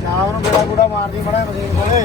ਸ਼ਾਮ ਨੂੰ ਗੇੜਾ ਗੁੜਾ ਮਾਰਦੀ ਮੜਾ ਮਸ਼ੀਨ ਕੋਲੇ।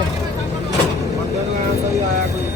ਬੰਦੇ ਨੂੰ ਐਂ ਤਾਂ ਆਇਆ ਕੋਈ।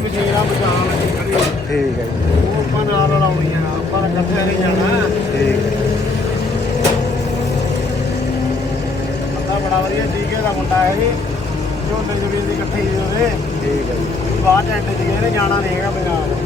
ਬਚਾਉਣ ਖੜੀ ਠੀਕ ਹੈ ਜੀ। ਉਹ ਆਪਾਂ ਨਾਲ ਲਾਉਣੀ ਆ ਆਪਾਂ ਨਹੀਂ ਜਾਣਾ। ਠੀਕ ਹੈ। ਬੰਦਾ ਬੜਾ ਵਧੀਆ ਠੀਕੇ ਦਾ ਮੁੰਡਾ ਹੈ ਜੀ। ਝੋਨੇ ਜੁਰੀ ਦੀ ਇਕੱਠੇ ਉਹਦੇ ਠੀਕ ਹੈ ਜੀ। ਬਾਹਰ ਟੈਂਟ ਚ ਗਏ ਨੇ ਜਾਣਾ ਨਹੀਂ ਹੈਗਾ ਪੰਜਾਬ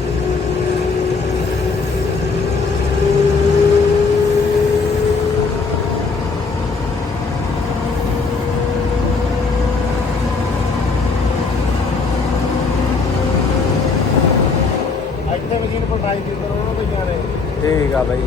ਇੱਥੇ ਮਸ਼ੀਨ ਪਰ ਟਰਾਈ ਕੀ ਕਰੋ ਉਹਨਾਂ ਭਈਆਂ ਨੇ ਠੀਕ ਆ ਬਾਈ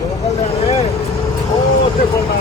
ਲੋਕਲ ਦੇ ਉਹ ਉੱਥੇ ਕੋਲਣਾ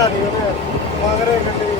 ਲਿਆ ਦੀ ਉਹਨੇ ਮਗਰੇ ਗੱਡੀ।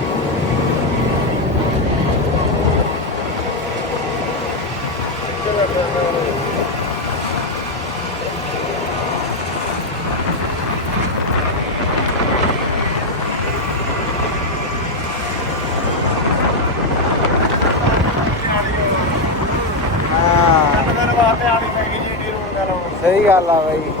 ਸਹੀ ਗੱਲ ਆ ਬਾਈ।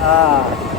ਕਰਦਾ ਹਾਂ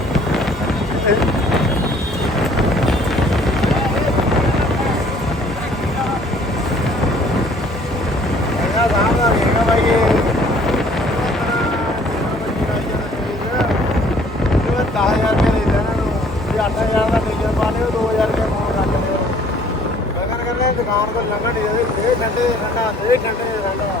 ਦੁਕਾਨ ਕੋਲ ਲੰਘਣ ਨਹੀਂ ਦੇ ਦੇ ਘੰਟੇ ਠੰਡਾ ਦੇ ਘੰਟੇ ਠੰਡਾ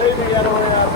ਇਹ ਨਹੀਂ ਯਾਰ ਉਹ ਯਾਰ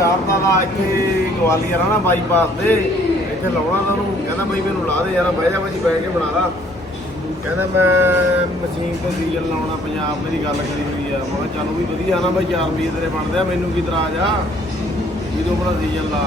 ਮਨੀ ਦਾਰਦਾ ਦਾ ਇੱਥੇ ਗਵਾਲੀਅਰ ਆ ਨਾ ਬਾਈਪਾਸ ਤੇ ਇੱਥੇ ਲਾਉਣਾ ਤਾਂ ਉਹਨੂੰ ਕਹਿੰਦਾ ਬਈ ਮੈਨੂੰ ਲਾ ਦੇ ਯਾਰ ਬਹਿ ਜਾ ਬਈ ਬਹਿ ਕੇ ਬਣਾ ਲਾ। ਕਹਿੰਦਾ ਮੈਂ ਮਸ਼ੀਨ ਤੇ ਡੀਜ਼ਲ ਲਾਉਣਾ ਪੰਜਾਬ ਮੇਰੀ ਗੱਲ ਕਰੀ ਹੋਈ ਆ। ਮੈਂ ਕਿਹਾ ਚੱਲ ਉਹ ਵੀ ਵਧੀਆ ਨਾ ਬਈ 4 ਰੁਪਏ ਤੇਰੇ ਬਣਦੇ ਆ ਮੈਨੂੰ ਕੀ ਇਤਰਾਜ਼ ਆ? ਤੂੰ ਆਪਣਾ ਸੀਜ਼ਨ ਲਾ।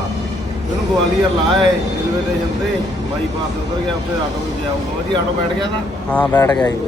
ਇਹਨੂੰ ਗਵਾਲੀਅਰ ਲਾਇਆ ਰੇਲਵੇ ਸਟੇਸ਼ਨ ਤੇ ਬਾਈਪਾਸ ਤੇ ਉਤਰ ਗਿਆ ਉੱਥੇ ਆਟੋ ਵਿੱਚ ਆਊਗਾ ਜੀ ਆਟੋ ਬੈਠ ਗਿਆ ਤਾਂ ਹਾਂ ਬੈਠ ਗਿਆ ਜੀ?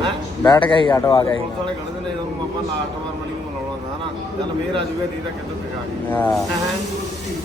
ਬੈਠ ਗਿਆ ਜੀ ਆਟੋ ਆ ਗਿਆ ਪੁਲਿਸ ਵਾਲੇ ਖੜੇ ਨੇ ਇਹਨੂੰ ਆਪਾਂ ਲਾਸਟ ਵਾਰ ਮਣੀ ਨੂੰ ਲਾਉਣਾ ਦਾ ਨਾ। ਚੱਲ ਫੇਰ ਆ ਜੂਗਾ ਨਹੀਂ ਤਾਂ ਕਿੱਥੇ ਦਿਖਾ ਜੀ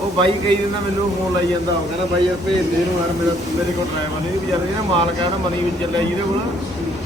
ਉਹ ਬਾਈ ਕਈ ਦਿਨ ਦਾ ਮੈਨੂੰ, ਫੋਨ ਲਾਈ ਜਾਂਦਾ। ਉਹ ਕਹਿੰਦਾ ਬਾਈ ਯਾਰ ਭੇਜ ਦੇ ਇਹਨੂੰ ਯਾਰ, ਮੇਰਾ ਮੇਰੇ ਕੋਲ ਡਰਾਈਵਰ ਨਹੀਂ ਵੀ ਯਾਰ ਇਹ ਨਾ ਮਾਲ ਕਹਿਣਾ ਮਨੀ ਵਿੱਚ ਚੱਲਿਆ ਜਿਹਦੇ ਕੋਲ।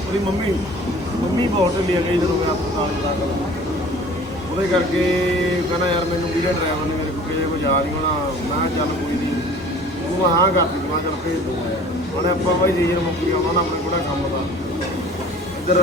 ਉਹਦੀ ਮੰਮੀ ਮੰਮੀ ਬਹੁਤ ਢਿੱਲੀ ਆ ਕਈ ਦਿਨ ਹੋ ਗਏ ਹਸਪਤਾਲ ਦਾ ਉਹਦੇ ਕਰਕੇ ਕਹਿੰਦਾ ਯਾਰ ਮੈਨੂੰ ਵੀਰੇ ਡਰਾਈਵਰ ਨੇ ਮੇਰੇ ਕੋਲ ਕਿਸੇ ਕੋ ਜਾ ਨਹੀਂ ਹੋਣਾ। ਮੈਂ ਕਿਹਾ ਚੱਲ ਕੋਈ ਨਹੀਂ। ਉਹ ਮੈਂ ਹਾਂ ਕਰ ਦਿੱਤੀ ਮੈਂ ਕਿਹਾ ਚੱਲ ਭੇਜ ਦੂੰਗਾ ਉਹਨੇ ਆਪਾਂ ਬਾਈ ਜੀ ਨੂੰ ਮੁੱਕੀ ਆਉਣਾ ਨਾ, ਆਪਣੇ ਕੋਲ ਕੰਮ ਦਾ। ਇੱਧਰ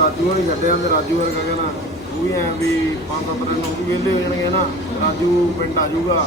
ਰਾਜੂ ਹੋਣੀ ਛੱਡੇ ਜਾਂਦੇ ਰਾਜੂ ਵਰਗਾ ਕਹਿੰਦਾ ਉਹ ਵੀ ਐ ਵੀ ਪੰਜ ਸੱਤ ਦਿਨ ਉਹ ਵੀ ਵਿਹਲੇ ਹੋ ਜਾਣਗੇ ਨਾ ਰਾਜੂ ਪਿੰਡ ਆ ਜਾਊਗਾ।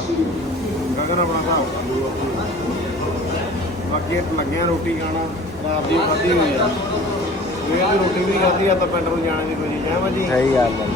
ਗਗਨ ਆਪਣਾ ਹਿਸਾਬ ਕਰ ਲਊਗਾ। ਬਾਕੀ ਇਹ ਲੱਗੇ ਆ ਰੋਟੀ ਖਾਣਾ ਰਾਤ ਦੀ ਖਾਧੀ ਹੋਈ ਆ। ਸਵੇਰ ਦੀ ਰੋਟੀ ਵੀ ਖਾਧੀ ਆ ਤਾਂ ਪਿੰਡ ਨੂੰ ਜਾਣ ਦੀ ਕੋਈ ਨਹੀਂ ਭਾਜੀ ਸਹੀ ਗੱਲ ਹੈ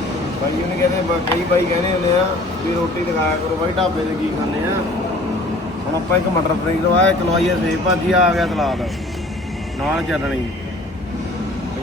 ਬਾਈ ਉਹਨੇ ਕਹਿੰਦੇ ਬ- ਕਈ ਬਾਈ ਕਹਿੰਦੇ ਹੁੰਦੇ ਆ ਵੀ ਰੋਟੀ ਦਿਖਾਇਆ ਕਰੋ ਬਾਈ ਢਾਬੇ ਤੇ ਕੀ ਖਾਂਦੇ ਆ। ਹੁਣ ਆਪਾਂ ਇੱਕ ਮਟਰ ਪਨੀਰ ਲਵਾਇਆ ਇੱਕ ਲਵਾਈਏ ਸੇਬ ਭਾਜੀ ਆ ਗਿਆ ਸਲਾਦ। ਨਾਲ ਚਟਣੀ।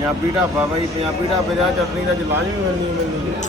ਪੰਜਾਬੀ ਢਾਬਾ ਬਾਈ, ਪੰਜਾਬੀ ਢਾਬੇ ਦਾ ਚਟਣੀ ਦਾ ਜਲਾਜ ਵੀ ਮਿਲਣੀ ਹੀ ਮਿਲਣੀ ਹੈ।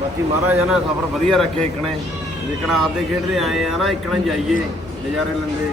ਬਾਕੀ ਮਹਾਰਾਜ ਨਾ ਸਫ਼ਰ ਵਧੀਆ ਰੱਖੇ ਇਕਣੇ। ਜਿਕਣਾ ਆਪਦੇ ਖੇਡਦੇ ਆਏ ਆ ਨਾ, ਇਕਣਾ ਜਾਈਏ, ਨਜ਼ਾਰੇ ਲੈਂਦੇ।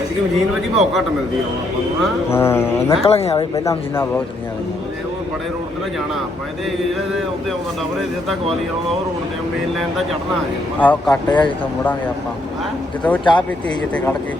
ਐਤਕੀ ਮਸ਼ੀਨ ਵਿੱਚ ਬਹੁਤ ਘੱਟ ਮਿਲਦੀ ਆ ਹੁਣ ਆਪਾਂ ਨੂੰ ਨਾ ਹਾਂ ਨਿਕਲ ਗਈਆਂ ਬਈ ਪਹਿਲਾਂ ਮਸ਼ੀਨਾਂ ਬਹੁਤ ਚਲੀਆਂ ਗਈਆਂ ਬੜੇ ਰੋਡ ਤੇ ਨਾ ਜਾਣਾ ਆਪਾਂ। ਇਹਦੇ ਜਿਹੜੇ ਉੱਤੇ ਆਉਂਦਾ ਡਬਰੇ ਸਿੱਧਾ ਗਵਾਲੀ ਆਉਂਦਾ ਉਹ ਰੋਡ ਤੇ ਮੇਨ ਲਾਈਨ ਦਾ ਚੜਨਾ ਹੈ ਆਹ ਕੱਟ ਗਿਆ ਜਿੱਥੋਂ ਮੁੜਾਂਗੇ ਆਪਾਂ। ਹਾਂ? ਜਿੱਥੇ ਉਹ ਚਾਹ ਪੀਤੀ ਸੀ ਜਿੱਥੇ ਖੜ ਕੇ।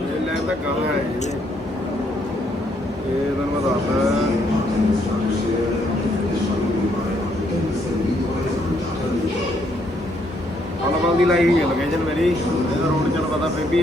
ਮੇਨ ਲਾਈਨ ਦਾ ਕੰਮ ਹੈ ਇਹ ਇਹ ਤੁਹਾਨੂੰ ਮੈਂ ਦੱਸਦਾ। ਅਲਵਲ ਦੀ ਲਾਈ ਹੋਈ ਹੈ ਲੋਕੇਸ਼ਨ ਮੇਰੀ ਇਹਦਾ ਰੋਡ ਚੱਲ ਪਤਾ ਵੀ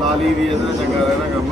ਲਾਲੀ ਦੀ ਇਹਦੇ ਚੰਗਾ ਰਹਿਣਾ ਕੰਮ।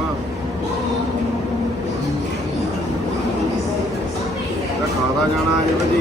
ਤਾਂ ਜਾਣਾ ਅਜੇ ਭਾਜੀ।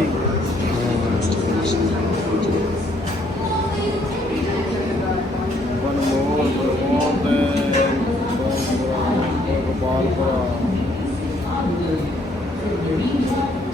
ਬਨਮੋਲ ਬਨਮੋਲ ਤੇ ਗੋਪਾਲਪੁਰਾ।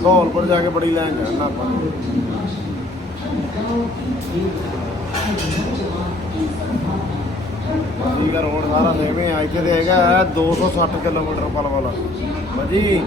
ਧੌਲਪੁਰ ਜਾ ਕੇ ਬੜੀ ਲਾਈਨ ਜਾਣਾ ਆਪਾਂ ਠੀਕ ਆ ਰੋਡ ਸਾਰਾ ਸੇਵੇਂ ਆ, ਇੱਥੇ ਤੇ ਹੈਗਾ ਹੈ 260 ਕਿਲੋਮੀਟਰ ਪਲਵਲ ਭਾਜੀ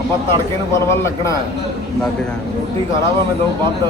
ਆਪਾਂ ਤੜਕੇ ਨੂੰ ਪਲਵਲ ਲੱਗਣਾ ਹੈ। ਲੱਗ ਜਾਣਗੇ ਰੋਟੀ ਖਾਲਾ ਵਾ ਮੈਨੂੰ ਵੱਧ।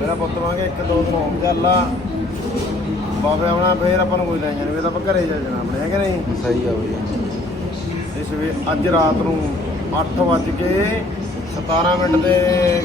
ਮੇਰਾ ਪੁੱਤ ਵਾਂਗੇ ਇੱਕ ਦੋ ਦਿਨ ਚੱਲ ਆ ਬਾਬੇ ਆਉਣਾ ਫੇਰ ਆਪਾਂ ਨੂੰ ਕੋਈ ਟੈਨਸ਼ਨ ਨਹੀਂ ਤਾਂ ਆਪਾਂ ਘਰੇ ਜਾ ਜਾਣਾ ਆਪਣੇ ਹੈ ਕਿ ਨਹੀਂ? ਸਹੀ ਆ ਬਈ। ਇਸ ਵੇ ਅੱਜ ਰਾਤ ਨੂੰ 8 ਵੱਜ ਕੇ 17 ਮਿੰਟ ਤੇ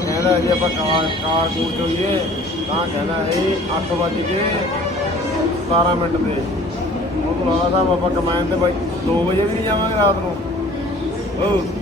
ਕਹਿੰਦਾ ਜੀ ਆਪਾਂ ਕਾਰ ਕਾਰ ਕੂਰ ਚੋਈਏ ਤਾਂ ਕਹਿੰਦਾ ਇਹ 8 ਵੱਜ ਕੇ 17 ਮਿੰਟ ਤੇ। ਉਹ ਬੁਲਾਵਾ ਸਾਹਿਬ ਆਪਾਂ ਕਮਾਇਨ ਤੇ ਬਾਈ 2 ਵਜੇ ਵੀ ਨਹੀਂ ਜਾਵਾਂਗੇ ਰਾਤ ਨੂੰ।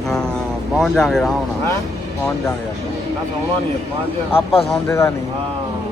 ਹਾਂ ਪਹੁੰਚ ਜਾਾਂਗੇ ਆਰਾਮ ਨਾਲ ਹੈ? ਪਹੁੰਚ ਜਾਾਂਗੇ ਆਪਾਂ। ਨਾ ਸੌਣਾ ਨਹੀਂ ਆਪਾਂ ਅੱਜ। ਆਪਾਂ ਸੌਂਦੇ ਤਾਂ ਨਹੀਂ। ਹਾਂ।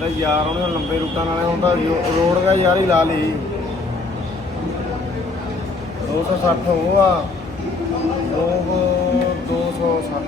ਲੈ ਯਾਰ ਉਹਨੇ ਲੰਬੇ ਰੂਟਾਂ ਨਾਲੇ ਜੋ- ਰੋਡ ਦਾ ਯਾਰ ਹੀ ਲਾ ਲਈ। 260 ਉਹ ਆ ਲੋਕ 260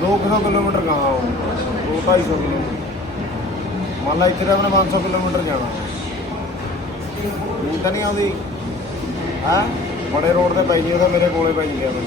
ਦੋ ਕੁ ਸੌ ਕਿਲੋਮੀਟਰ ਕਹਾਂ ਉਹ। ਦੋ ਢਾਈ ਸੌ ਕਿਲੋਮੀਟਰ। ਮੰਨ ਲਾ ਇੱਥੇ ਤਾਂ ਆਪਣੇ 500 ਕਿਲੋਮੀਟਰ ਜਾਣਾ। ਨੀਂਦ ਤਾਂ ਨਹੀਂ ਆਉਂਦੀ ਹੈ? ਬੜੇ ਰੋਡ ਤੇ ਪੈ ਜੀ ਉਹਦਾ ਮੇਰੇ ਕੋਲੇ ਪੈ ਜੀ ਮੈਨੂੰ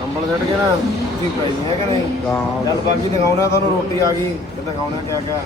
ਕੰਬਲ ਛੱਡ ਕੇ ਨਾ ਤੁਸੀਂ ਪੈ ਜੀ ਹੈ ਕਿ ਨਹੀਂ ਗਾਂ ਚੱਲ ਬਾਕੀ ਦਿਖਾਉਣਾ ਤੁਹਾਨੂੰ ਰੋਟੀ ਆ ਗਈ ਤੇ ਦਿਖਾਉਣਾ ਕਿਆ ਕਿਆ।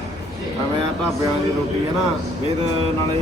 ਐਵੇਂ ਆ ਢਾਬਿਆਂ ਦੀ ਰੋਟੀ ਹੈ ਨਾ ਫਿਰ ਨਾਲੇ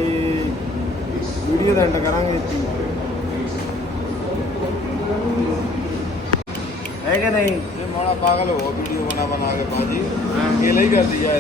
ਵੀਡੀਓ ਦਾ ਐਂਡ ਕਰਾਂਗੇ। ਹੈ ਕਿ ਨਹੀਂ? ਇਹ ਮਾੜਾ ਪਾਗਲ ਹੋ ਵੀਡੀਓ ਬਣਾ ਬਣਾ ਕੇ ਬਾਜੀ ਇਹ ਲਈ ਕਰਦੀ ਆ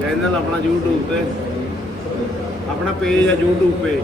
ਚੈਨਲ ਆਪਣਾ YouTube ਤੇ। ਆਪਣਾ ਪੇਜ ਆ YouTube ਤੇ।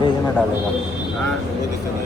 ਪੇਜ ਨਾ ਡਾਲੇਗਾ। ਹਾਂ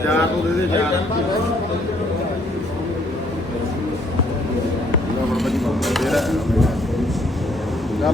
ਚਾਰ ਤੋਂ ਦੇ ਦੇ ਚਾਰ। ਹੈ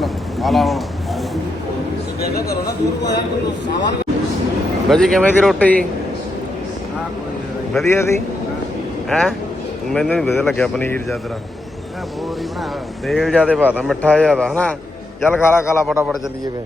ਬਾਜੀ ਕਿਵੇਂ ਦੀ ਰੋਟੀ? ਵਧੀਆ ਸੀ ਹੈ। ਮੈਨੂੰ ਨਹੀਂ ਵਧੀਆ ਲੱਗਿਆ ਪਨੀਰ ਜਾਦਰਾ ਮੈਂ ਹੀ ਬਣਾਇਆ ਤੇਲ ਜਿਆਦੇ ਪਾਤਾ ਮਿੱਠਾ ਜ਼ਿਆਦਾ ਹਨਾ? ਚੱਲ ਖਾ ਖਾਲਾ ਫਟਾਫਟ ਚੱਲੀਏ ਵੇ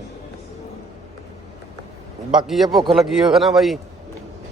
ਬਾਕੀ ਜੇ ਭੁੱਖ ਲੱਗੀ ਹੋਵੇ ਨਾ ਬਾਈ,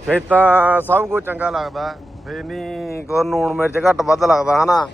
ਫੇਰ ਤਾਂ ਸਭ ਕੁਝ ਚੰਗਾ ਲੱਗਦਾ। ਫੇਰ ਨਹੀਂ ਕੋ ਨੂਣ ਮਿਰਚ ਘੱਟ ਵੱਧ ਲੱਗਦਾ, ਹਨਾ?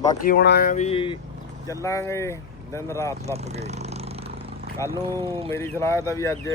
ਬਾਕੀ ਹੁਣ ਆਇਆ ਵੀ ਚੱਲਾਂਗੇ, ਦਿਨ ਰਾਤ ਟੱਪ ਕੇ। ਕੱਲ ਨੂੰ ਮੇਰੀ ਸਲਾਹ ਤਾਂ ਵੀ ਅੱਜ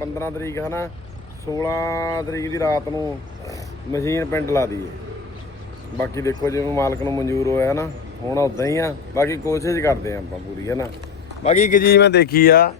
15 ਤਰੀਕ, ਹਨਾ? 16 ਤਰੀਕ ਦੀ ਰਾਤ ਨੂੰ ਮਸ਼ੀਨ ਪਿੰਡ ਲਾ ਦਈਏ। ਬਾਕੀ ਦੇਖੋ, ਜਿਵੇਂ ਮਾਲਕ ਨੂੰ ਮਨਜ਼ੂਰ ਹੋਇਆ ਨਾ ਹੁਣ ਉਦਾਂ ਹੀ ਆ। ਬਾਕੀ ਕੋਸ਼ਿਸ਼ ਕਰਦੇ ਆ ਆਪਾਂ ਪੂਰੀ ਹੈ ਨਾ ਬਾਕੀ ਇੱਕ ਚੀਜ਼ ਮੈਂ ਦੇਖੀ ਆ,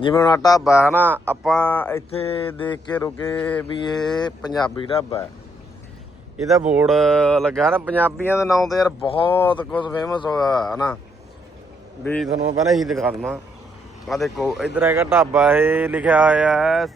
ਜਿਵੇਂ ਹੁਣ ਆਹ ਢਾਬਾ ਹੈ ਨਾ ਆਪਾਂ ਇੱਥੇ ਦੇਖ ਕੇ ਰੁਕੇ ਵੀ ਇਹ ਪੰਜਾਬੀ ਢਾਬਾ ਹੈ। ਇਹਦਾ ਬੋਰਡ ਲੱਗਾ ਨਾ ਪੰਜਾਬੀਆਂ ਦੇ ਨਾਂ ਤੇ ਯਾਰ ਬਹੁਤ ਕੁਝ ਫੇਮਸ ਹੋਇਆ ਹੈ ਨਾ ਵੀ ਤੁਹਾਨੂੰ ਪਹਿਲਾਂ ਹੀ ਦਿਖਾ ਦਵਾਂ। ਆ ਦੇਖੋ, ਇੱਧਰ ਹੈਗਾ ਢਾਬਾ, ਇਹ ਲਿਖਿਆ ਹੋਇਆ ਹੈ,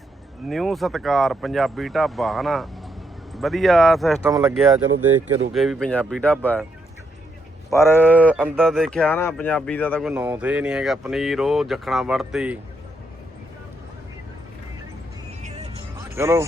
ਨਿਊ ਸਤਕਾਰ ਪੰਜਾਬੀ ਢਾਬਾ, ਹਨਾ। ਵਧੀਆ ਸਿਸਟਮ ਲੱਗਿਆ, ਚਲੋ ਦੇਖ ਕੇ ਰੁਕੇ ਵੀ ਪੰਜਾਬੀ ਢਾਬਾ ਪਰ ਅੰਦਰ ਦੇਖਿਆ ਨਾ, ਪੰਜਾਬੀ ਦਾ ਤਾਂ ਕੋਈ ਨਾਂ ਤੇ ਨਹੀਂ ਹੈਗਾ ਪਨੀਰ ਉਹ ਜਖਣਾ ਵੜਤੀ ਚਲੋ।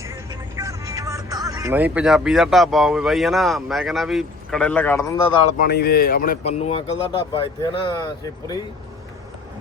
ਨਹੀਂ, ਪੰਜਾਬੀ ਦਾ ਢਾਬਾ ਹੋਵੇ ਬਾਈ ਹੈ ਨਾ ਮੈਂ ਕਹਿੰਦਾ ਵੀ ਕੜੇਲਾ ਕੱਢ ਦਿੰਦਾ ਦਾਲ ਪਾਣੀ ਦੇ, ਆਪਣੇ ਪੰਨੂ ਅੰਕਲ ਦਾ ਢਾਬਾ ਇੱਥੇ ਹੈ ਨਾ ਸ਼ਿਪਰੀ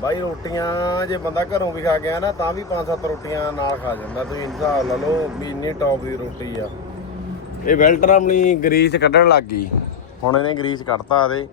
ਬਾਈ, ਰੋਟੀਆਂ ਜੇ ਬੰਦਾ ਘਰੋਂ ਵੀ ਖਾ ਗਿਆ ਨਾ, ਤਾਂ ਵੀ ਪੰਜ ਸੱਤ ਰੋਟੀਆਂ ਨਾਲ ਖਾ ਜਾਂਦਾ। ਤੁਸੀਂ ਹਿਸਾਬ ਲਾ ਲਓ, ਵੀ ਇੰਨੀ ਟੌਪ ਦੀ ਰੋਟੀ ਆ। ਇਹ ਵੈਲਟਰ ਆਪਣੀ ਗਰੀਸ ਕੱਢਣ ਲੱਗ ਗਈ। ਹੁਣ ਇਹਨੇ ਗਰੀਸ ਕੱਢਤਾ ਇਹਦੇ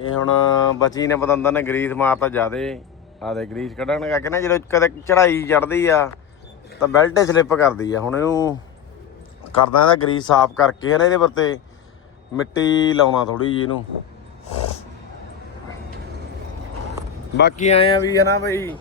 ਇਹ ਹੁਣ ਬਚੀ ਨੇ ਪਤੰਦਰ ਨੇ ਗਰੀਸ ਮਾਰਤਾ ਜਿਆਦੇ। ਆਦੇ ਗਰੀਸ ਕੱਢਣ ਕਰਕੇ ਨਾ ਜਦੋਂ ਕਦੇ ਚੜਾਈ ਚੜਦੀ ਆ, ਤਾਂ ਬੈਲਟ ਸਲਿੱਪ ਕਰਦੀ ਆ। ਹੁਣ ਇਹਨੂੰ ਕਰਦਾ ਇਹਦਾ ਗਰੀਸ ਸਾਫ਼ ਕਰਕੇ ਨਾ ਇਹਦੇ ਵਰਤੇ। ਮਿੱਟੀ ਲਾਉਣਾ ਥੋੜੀ ਜੀ ਇਹਨੂੰ। ਬਾਕੀ ਆਏ ਆ ਵੀ ਹੈ ਨਾ ਬਈ,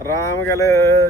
ਆਰਾਮ ਗੱਲ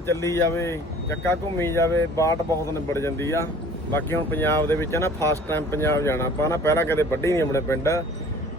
ਚੱਲੀ ਜਾਵੇ, ਚੱਕਾ ਘੁੰਮੀ ਜਾਵੇ, ਬਾਟ ਬਹੁਤ ਨਿਬੜ ਜਾਂਦੀ ਆ। ਬਾਕੀ ਹੁਣ ਪੰਜਾਬ ਦੇ ਵਿੱਚ ਹੈ ਨਾ ਫਸਟ ਟਾਈਮ ਪੰਜਾਬ ਜਾਣਾ। ਆਪਾਂ ਨਾ ਪਹਿਲਾਂ ਕਦੇ ਵੱਢੀ ਨਹੀਂ ਆਪਣੇ ਪਿੰਡ।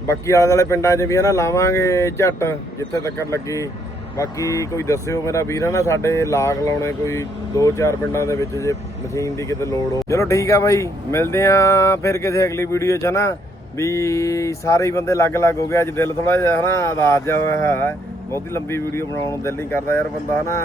ਬਾਕੀ ਆਲੇ ਵਾਲੇ ਪਿੰਡਾਂ 'ਚ ਵੀ ਹੈ ਨਾ, ਲਾਵਾਂਗੇ ਝੱਟ ਜਿੱਥੇ ਤੱਕ ਲੱਗੀ। ਬਾਕੀ ਕੋਈ ਦੱਸਿਓ ਮੇਰਾ ਵੀਰ, ਹੈ ਨਾ, ਸਾਡੇ ਲਾਗ ਲਾਉਣੇ ਕੋਈ 2-4 ਪਿੰਡਾਂ ਦੇ ਵਿੱਚ ਜੇ ਮਸ਼ੀਨ ਦੀ ਕਿਤੇ ਲੋੜ ਹੋ ਚਲੋ ਠੀਕ ਆ ਬਾਈ, ਮਿਲਦੇ ਆ ਫਿਰ ਕਿਸੇ ਅਗਲੀ ਵੀਡੀਓ 'ਚ, ਹੈ ਨਾ, ਵੀ ਸਾਰੇ ਹੀ ਬੰਦੇ ਅਲੱਗ-ਅਲੱਗ ਹੋ ਗਏ, ਅੱਜ ਦਿਲ ਥੋੜਾ ਜਿਹਾ, ਹੈ ਨਾ, ਆਧਾਰ ਜਿਹਾ ਹੋਇਆ ਹੈ। ਬਹੁਤੀ ਲੰਬੀ ਵੀਡੀਓ ਬਣਾਉਣ ਨੂੰ ਦਿਲ ਨਹੀਂ ਕਰਦਾ ਯਾਰ ਬੰਦਾ ਨਾ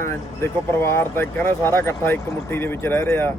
ਦੇਖੋ ਪਰਿਵਾਰ ਤਾਂ ਇੱਕ ਹੈ ਨਾ, ਸਾਰਾ ਇਕੱਠਾ ਇੱਕ ਮੁੱਠੀ ਦੇ ਵਿੱਚ ਰਹਿ ਰਿਹਾ।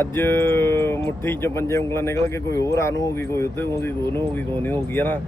ਅੱਜ ਮੁੱਠੀ 'ਚ ਪੰਜੇ ਉਂਗਲਾਂ ਨਿਕਲ ਕੇ ਕੋਈ ਹੋਰ ਆਨੂੰ ਹੋ ਗਈ, ਕੋਈ ਉੱਥੇ ਹੋ ਗਈ, ਕੋਈ ਨੂੰ ਹੋ ਗਈ, ਕੋਈ ਨਹੀਂ ਹੋ ਗਈ, ਹੈ ਨਾ?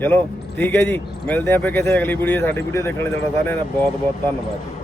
ਚਲੋ, ਠੀਕ ਹੈ ਜੀ, ਮਿਲਦੇ ਆਂ ਫਿਰ ਕਿਸੇ ਅਗਲੀ ਵੀਡੀਓ ਸਾਡੀ ਵੀਡੀਓ ਦੇਖਣ ਲਈ ਤੁਹਾਡਾ ਸਾਰਿਆਂ ਦਾ ਬਹੁਤ ਬਹੁਤ ਧੰਨਵਾਦ ਜੀ।